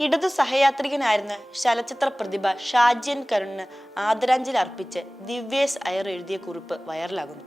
ഇടതു സഹയാത്രികനായിരുന്ന ചലച്ചിത്ര പ്രതിഭ ഷാജിയൻ കരുണിന് ആദരാഞ്ജലി അർപ്പിച്ച് ദിവ്യേസ് അയർ എഴുതിയ കുറിപ്പ് വൈറലാകുന്നു.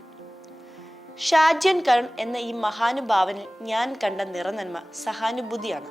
ഷാജിയൻ കരുൺ എന്ന ഈ മഹാനുഭാവനിൽ ഞാൻ കണ്ട നിറനന്മ സഹാനുഭൂതിയാണ്.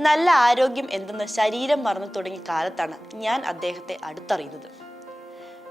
നല്ല ആരോഗ്യം എന്തെന്ന് ശരീരം മറന്നു തുടങ്ങിയ കാലത്താണ് ഞാൻ അദ്ദേഹത്തെ അടുത്തറിയുന്നത്.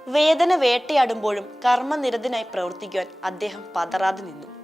വേദന വേട്ടയാടുമ്പോഴും കർമ്മനിരതനായി പ്രവർത്തിക്കുവാൻ അദ്ദേഹം പതറാതെ നിന്നു.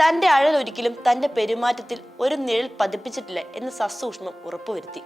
തന്റെ അഴൽ ഒരിക്കലും തന്റെ പെരുമാറ്റത്തിൽ ഒരു നിഴൽ പതിപ്പിച്ചിട്ടില്ല എന്ന് സസൂക്ഷ്മം ഉറപ്പുവരുത്തി.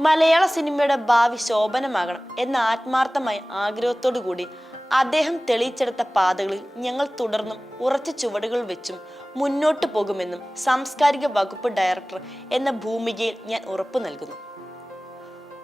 മലയാള സിനിമയുടെ ഭാവി ശോഭനമാകണം എന്ന ആത്മാർത്ഥമായ ആഗ്രഹത്തോടു കൂടി അദ്ദേഹം തെളിയിച്ചെടുത്ത പാതകളിൽ ഞങ്ങൾ തുടർന്നും ഉറച്ച ചുവടുകൾ വെച്ചും മുന്നോട്ടു പോകുമെന്നും സാംസ്കാരിക വകുപ്പ് ഡയറക്ടർ എന്ന ഭൂമികയിൽ ഞാൻ ഉറപ്പു നൽകുന്നു.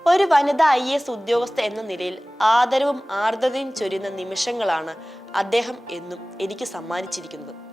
ഒരു വനിതാ ഐ എസ് ഉദ്യോഗസ്ഥ എന്ന നിലയിൽ ആദരവും ആർദ്രതയും ചൊരിയുന്ന നിമിഷങ്ങളാണ് അദ്ദേഹം എന്നും എനിക്ക് സമ്മാനിച്ചിരിക്കുന്നത്.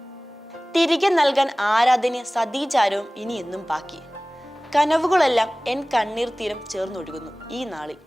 തിരികെ നൽകാൻ ആരാധന സതീചാരവും ഇനി എന്നും ബാക്കി. കനവുകളെല്ലാം എൻ കണ്ണീർ തീരം ചേർന്നൊഴുകുന്നു ഈ നാളിൽ.